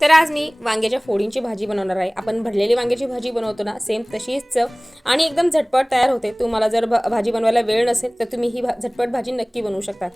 तर आज मी वांग्याच्या फोडींची भाजी बनवणार आहे. आपण भरलेली वांग्याची भाजी बनवतो ना सेम तशीच चव. आणि एकदम झटपट तयार होते. तुम्हाला जर भाजी बनवायला वेळ नसेल तर तुम्ही ही भा झटपट भाजी नक्की बनवू शकता.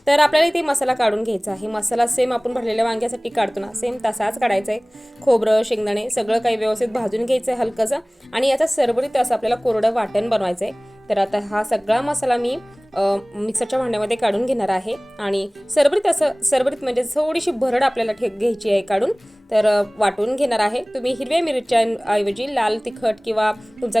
तर आपल्याला इथे मसाला काढून घ्यायचा आहे. मसाला सेम आपण भरलेल्या वांग्यासाठी काढतो ना सेम तसाच काढायचा आहे. खोबरं शेंगदाणे सगळं काही व्यवस्थित भाजून घ्यायचं आहे हलकंसं. आणि याचा सरबरीत असं आपल्याला कोरडं वाटण बनवायचं आहे. तर आता हा सगळा मसाला मी मिक्सरच्या भांड्यामध्ये काढून घेणार आहे. आणि सरबरीत असं सरबरीत म्हणजे थोडीशी भरड आपल्याला ठे घ्यायची आहे काढून. तर वाटून घेणार आहे. तुम्ही हिरव्या मिरच्या ऐवजी लाल तिखट किंवा तुमचा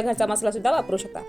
घरचा मसाला सुद्धा वापरू शकता.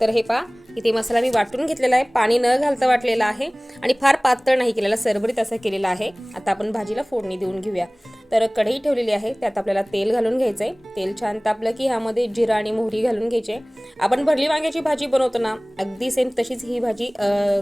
तर हे पहा इथे मसाला मी वाटून घेतलेला आहे. पाणी न घालता वाटलेला आहे आणि फार पातळ नाही केलेला सरबरीत असा केलेला आहे. आता आपण भाजीला फोडणी देऊन घेऊया. तर कढई ठेवलेली आहे त्यात आपल्याला तेल घालून घ्यायचं आहे तेल छान तापलं की ह्यामध्ये जिरा आणि मोहरी घालून घ्यायचे. आपण भरली वांग्याची भाजी बनवतो ना अगदी सेम तशीच ही भाजी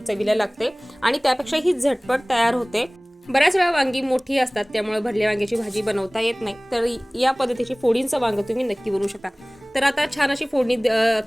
चवीला लागते. आणि त्यापेक्षा ही झटपट तयार होते. बऱ्याच वेळा वांगी मोठी असतात त्यामुळे भरल्या वांग्याची भाजी बनवता येत नाही. तर या पद्धतीची फोडींचं वांग तुम्ही नक्की बनवू शकता. तर आता छान अशी फोडणी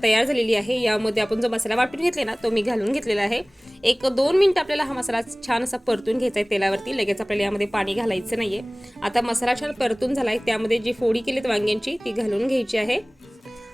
तयार झालेली आहे. यामध्ये आपण जो मसाला वाटून घेतले ना तो मी घालून घेतलेला आहे. एक दोन मिनटं आपल्याला हा मसाला छान असा परतून घ्यायचा आहे तेलावरती. लगेच आपल्याला यामध्ये पाणी घालायचं नाहीये. आता मसाला छान परतून झाला आहे त्यामध्ये जी फोडी केलीत वांग्यांची ती घालून घ्यायची आहे.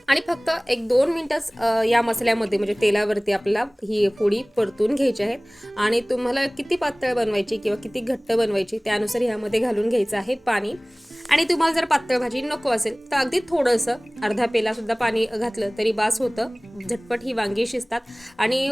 आणि फक्त एक दोन मिनटंच या मसाल्यामध्ये म्हणजे तेलावरती आपल्याला ही फोडी परतून घ्यायची आहेत आणि तुम्हाला किती पातळ बनवायची किंवा किती घट्ट बनवायची त्यानुसार ह्यामध्ये घालून घ्यायचं आहे पाणी. आणि तुम्हाला जर पातळ भाजी नको असेल तर अगदी थोडंसं अर्धा पेलासुद्धा पाणी घातलं तरी बास होतं. झटपट ही वांगी शिजतात. आणि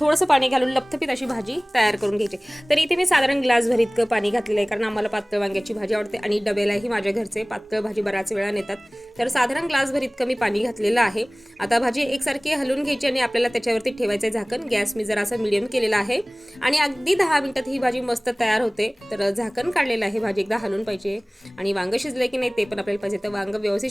थोडंसं पाणी घालून लपथपीत अशी भाजी तयार करून घ्यायची. तर इथे मी साधारण ग्लासभर इतकं पाणी घातलेलं आहे कारण आम्हाला पातळ वांग्याची भाजी आवडते आणि डब्यालाही माझ्या घरचे पातळ भाजी बऱ्याच वेळा नेतात. तर साधारण ग्लासभर इतकं मी पाणी घातलेलं आहे. आता भाजी एकसारखी हलवून घ्यायची आणि आपल्याला त्याच्यावरती ठेवायचं आहे झाकण. गॅस मी जरा असं मिडियम केलेला आहे. आणि अगदी दहा मिनिटात ही भाजी मस्त तयार होते. तर झाकण काढलेलं आहे. भाजी एकदा हलून पाहिजे. आणि वांग शिजले की नाही ते पण आपल्याला पाहिजे. तर वांग व्यवस्थित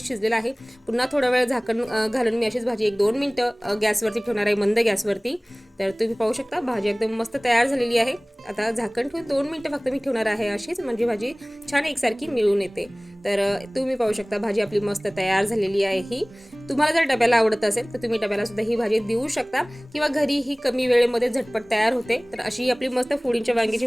शिजलेलं आहे. पुन्हा थोडा वेळ झाकण घालून मी अशीच भाजी एक दोन मिनटं गॅसवरती ठेवणार आहे मंद गॅसवरती. तर तुम्ही पाहू शकता भाजी एकदम मस्त तयार झालेली आहे. आता झाकण ठेवून दोन मिनटं फक्त मी ठेवणार आहे अशीच म्हणजे भाजी छान एकसारखी मिळून येते. तर तुम्ही पाहू शकता भाजी आपली मस्त तयार झालेली आहे ही. तुम्हाला जर डब्याला आवडत असेल तर तुम्ही डब्याला सुद्धा ही भाजी देऊ शकता. किंवा घरी ही कमी वेळेमध्ये झटपट तयार होते. तर अशी आपली मस्त फोडींच्या वांग्याची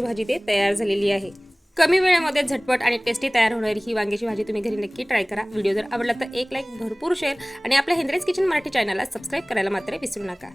भाजी ते तयार झालेली आहे. कमी वेळेमध्ये झटपट आणि टेस्टी तयार होणारी ही वांग्याची भाजी तुम्ही घरी नक्की ट्राय करा. व्हिडिओ जर आवडला तर एक लाईक भरपूर शेअर आणि आपल्या हिंद्रेज किचन मराठी चॅनलला सबस्क्राईब करायला मात्र विसरू नका.